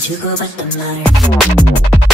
to you go back the matter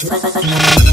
かっこいい。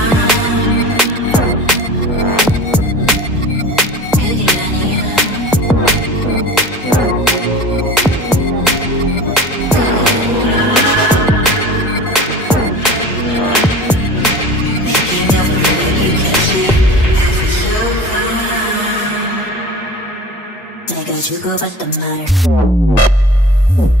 I got you covered, don't matter.